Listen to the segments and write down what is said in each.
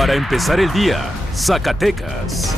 Para empezar el día, Zacatecas.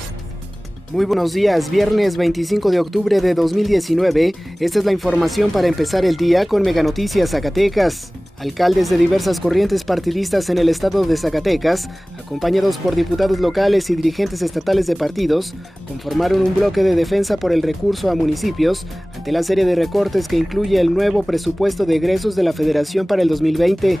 Muy buenos días, viernes 25 de octubre de 2019. Esta es la información para empezar el día con Mega Noticias Zacatecas. Alcaldes de diversas corrientes partidistas en el estado de Zacatecas, acompañados por diputados locales y dirigentes estatales de partidos, conformaron un bloque de defensa por el recurso a municipios ante la serie de recortes que incluye el nuevo presupuesto de egresos de la Federación para el 2020.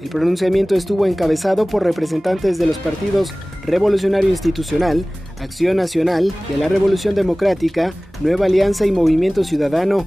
El pronunciamiento estuvo encabezado por representantes de los partidos Revolucionario Institucional, Acción Nacional, de la Revolución Democrática, Nueva Alianza y Movimiento Ciudadano,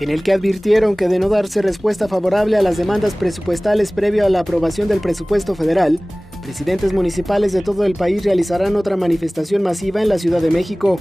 en el que advirtieron que de no darse respuesta favorable a las demandas presupuestales previo a la aprobación del presupuesto federal, presidentes municipales de todo el país realizarán otra manifestación masiva en la Ciudad de México.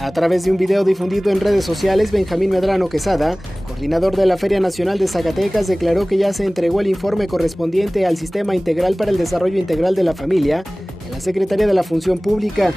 A través de un video difundido en redes sociales, Benjamín Medrano Quesada, coordinador de la Feria Nacional de Zacatecas, declaró que ya se entregó el informe correspondiente al Sistema Integral para el Desarrollo Integral de la Familia en la Secretaría de la Función Pública.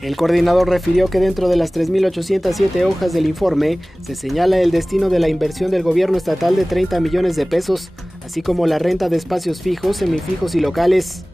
El coordinador refirió que dentro de las 3.807 hojas del informe se señala el destino de la inversión del gobierno estatal de 30 millones de pesos, así como la renta de espacios fijos, semifijos y locales.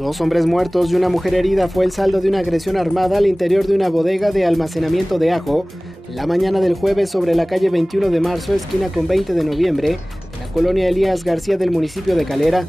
Dos hombres muertos y una mujer herida fue el saldo de una agresión armada al interior de una bodega de almacenamiento de ajo la mañana del jueves sobre la calle 21 de marzo, esquina con 20 de noviembre, en la colonia Elías García del municipio de Calera.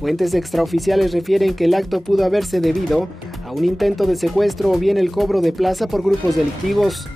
Fuentes extraoficiales refieren que el acto pudo haberse debido a un intento de secuestro o bien el cobro de plaza por grupos delictivos.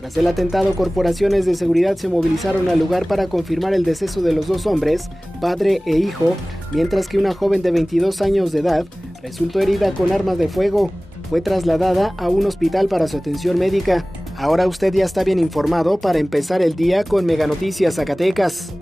Tras el atentado, corporaciones de seguridad se movilizaron al lugar para confirmar el deceso de los dos hombres, padre e hijo, mientras que una joven de 22 años de edad resultó herida con armas de fuego. Fue trasladada a un hospital para su atención médica. Ahora usted ya está bien informado para empezar el día con Mega Noticias Zacatecas.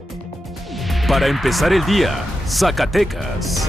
Para empezar el día, Zacatecas.